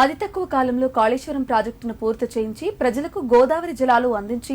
అతి తక్కువ కాలంలో కాళేశ్వరం ప్రాజెక్టును పూర్తి చేయించి ప్రజలకు గోదావరి జలాలు అందించి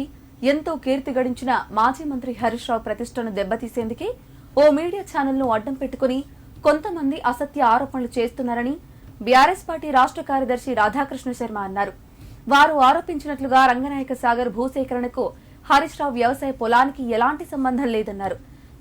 ఎంతో కీర్తి గడించిన మాజీ మంత్రి హరీష్ రావు ప్రతిష్టను దెబ్బతీసేందుకే ఓ మీడియా ఛానల్ను అడ్డం పెట్టుకుని కొంతమంది అసత్య ఆరోపణలు చేస్తున్నారని బీఆర్ఎస్ పార్టీ రాష్ట్ర కార్యదర్శి రాధాకృష్ణ శర్మ అన్నారు. వారు ఆరోపించినట్లుగా రంగనాయక సాగర్ భూసేకరణకు హరీష్ రావు వ్యవసాయ పొలానికి ఎలాంటి సంబంధం లేదన్నారు.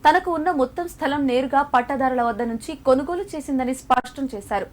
తనకు ఉన్న మొత్తం స్థలం నేరుగా పట్టదారుల వద్ద నుంచి కొనుగోలు చేసిందని స్పష్టం చేశారు.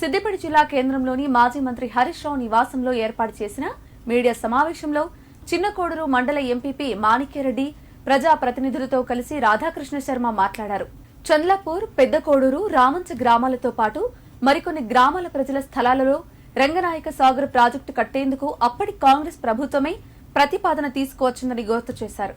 సిద్దిపేట జిల్లా కేంద్రంలోని మాజీ మంత్రి హరీష్ రావు నివాసంలో ఏర్పాటు చేసిన మీడియా సమావేశంలో చిన్నకోడూరు మండల ఎంపీపీ మాణిక్యరెడ్డి ప్రజా ప్రతినిధులతో కలిసి రాధాకృష్ణ శర్మ మాట్లాడారు. చంద్లాపూర్ పెద్దకోడూరు రామంచ గ్రామాలతో పాటు మరికొన్ని గ్రామాల ప్రజల స్థలాలలో రంగనాయక సాగర్ ప్రాజెక్టు కట్టేందుకు అప్పటి కాంగ్రెస్ ప్రభుత్వమే ప్రతిపాదన తీసుకువచ్చిందని గుర్తు చేశారు.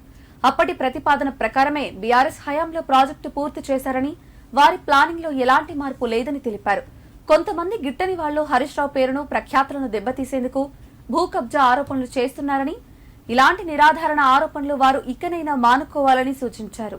అప్పటి ప్రతిపాదన ప్రకారమే బీఆర్ఎస్ హయాంలో ప్రాజెక్టు పూర్తి చేశారని వారి ప్లానింగ్లో ఎలాంటి మార్పు లేదని తెలిపారు. కొంతమంది గిట్టని వాళ్ళు హరీష్ రావు పేరును ప్రఖ్యాతులను దెబ్బతీసేందుకు భూ కబ్జా ఆరోపణలు చేస్తున్నారని ఇలాంటి నిరాధారణ ఆరోపణలు వారు ఇకనైనా మానుకోవాలని సూచించారు.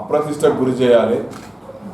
అప్రతిష్ట గురి చేయాలి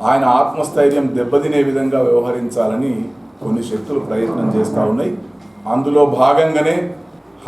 ఆయన ఆత్మస్థైర్యం దెబ్బతినే విధంగా వ్యవహరించాలని కొన్ని శక్తులు ప్రయత్నం చేస్తూ ఉన్నాయి. అందులో భాగంగానే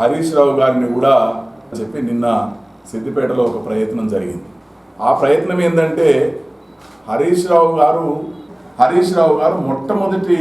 హరీష్ రావు గారిని కూడా చెప్పి నిన్న సిద్దిపేటలో ఒక ప్రయత్నం జరిగింది. ఆ ప్రయత్నం ఏంటంటే హరీష్ రావు గారు హరీష్ రావు గారు మొట్టమొదటి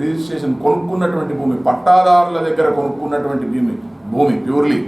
రిజిస్ట్రేషన్ కొనుక్కున్నటువంటి భూమి పట్టాదారుల దగ్గర కొనుక్కున్నటువంటి భూమి భూమి ప్యూర్లీ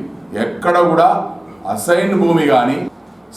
ఎక్కడ కూడా అసైన్ భూమి కానీ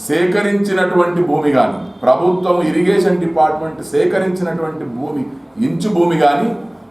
సేకరించినటువంటి భూమి కానీ ప్రభుత్వం ఇరిగేషన్ డిపార్ట్మెంట్ సేకరించినటువంటి భూమి ఇంచు భూమి కానీ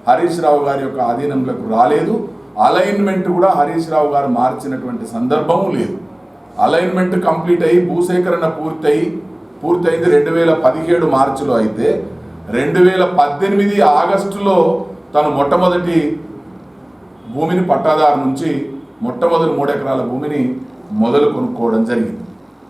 హరీష్ రావు గారి యొక్క ఆధీనంలోకి రాలేదు. అలైన్మెంట్ కూడా హరీష్ రావు గారు మార్చినటువంటి సందర్భం లేదు. అలైన్మెంట్ కంప్లీట్ అయ్యి భూసేకరణ పూర్తయి పూర్తయింది రెండు వేల పదిహేడు మార్చిలో అయితే రెండు వేల పద్దెనిమిది ఆగస్టులో తను మొట్టమొదటి భూమిని పట్టాదారు నుంచి మొట్టమొదటి మూడు ఎకరాల భూమిని మొదలు కొనుక్కోవడం జరిగింది.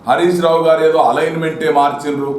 హరీష్ రావు గారు ఏదో అలైన్మెంటే మార్చిండ్రు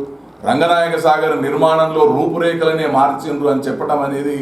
రంగనాయక సాగర్ నిర్మాణంలో రూపురేఖలనే మార్చిండ్రు అని చెప్పడం అనేది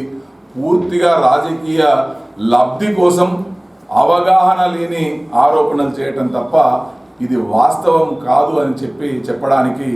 పూర్తిగా రాజకీయ లబ్ధి కోసం అవగాహన లేని ఆరోపణలు చేయటం తప్ప ఇది వాస్తవం కాదు అని చెప్పి చెప్పడానికి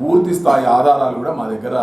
పూర్తి స్థాయి ఆధారాలు కూడా మా దగ్గర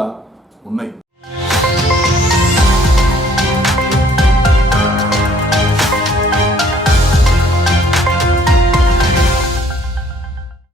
ఉన్నాయి